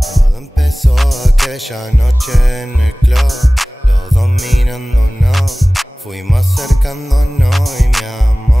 Todo empezó aquella noche en el club, los dos mirándonos, fuimos acercándonos y mi amor,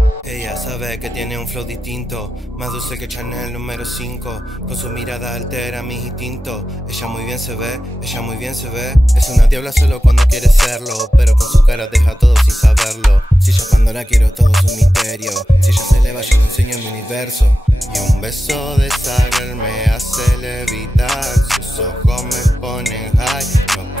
Ella sabe que tiene un flow distinto, más dulce que Chanel número 5. Con su mirada altera mis instintos. Ella muy bien se ve, ella muy bien se ve. Es una diabla solo cuando quiere serlo, pero con su cara deja todo sin saberlo. Si yo cuando la quiero todo es un misterio. Si ella se eleva, yo le enseño mi universo. Y un beso de girl me hace levitar. Sus ojos me ponen high. Nos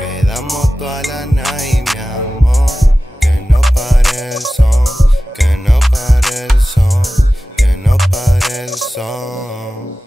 quedamos toda la night, pare el son, que no pare el son.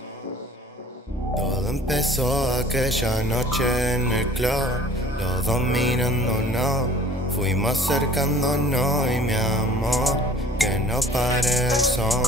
Todo empezó aquella noche en el club, los dos mirándonos, fuimos acercándonos y mi amor, que no pare el son,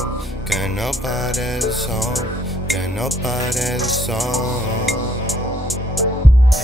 que no pare el son, que no pare el son.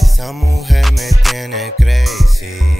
Esa mujer me tiene crazy.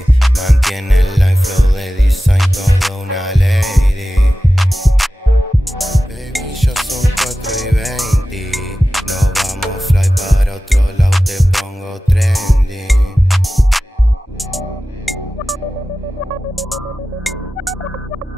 Thank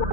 you.